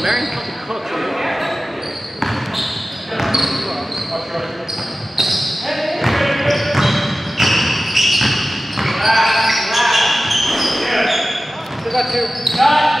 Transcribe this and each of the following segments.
Yeah, Marion fucking cooked, Still got two. Nine.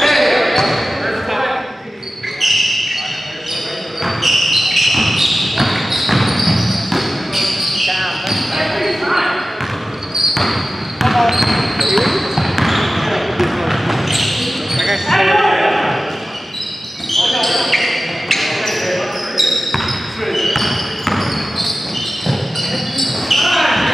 Hey! Hey!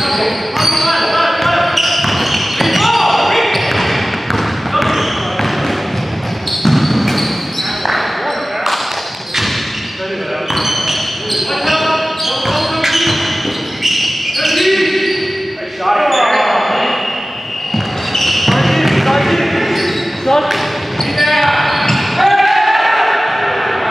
Vamos lá!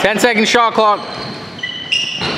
10 second shot clock.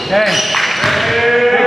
10.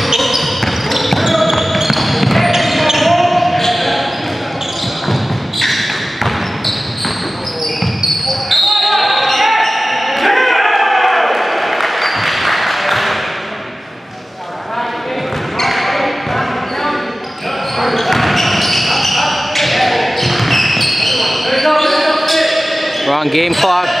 on game clock.